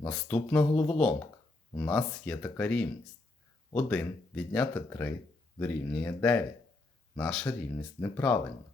Наступна головоломка. У нас є така рівність. 1 відняти 3 дорівнює 9. Наша рівність неправильна.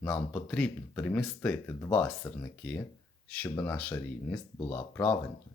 Нам потрібно перемістити два сірники, щоб наша рівність була правильною.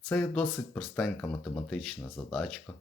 Це є досить простенька математична задачка,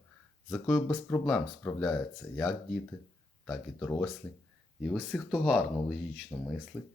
з якою без проблем справляються як діти, так і дорослі. І усі, хто гарно логічно мислить,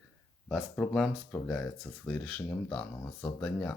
без проблем справляються з вирішенням даного завдання.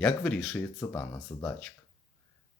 Як вирішується дана задачка?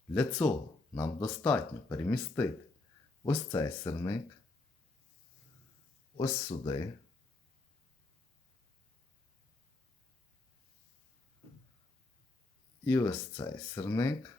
Для цього нам достатньо перемістити ось цей сирник, ось сюди. І ось цей сирник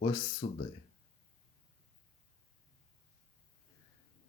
ось сюди.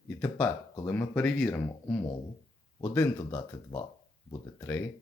І тепер, коли ми перевіримо умову, 1 додати 2 буде 3,